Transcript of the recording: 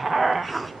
Ah!